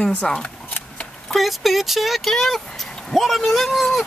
Sing a song. Crispy chicken, watermelon.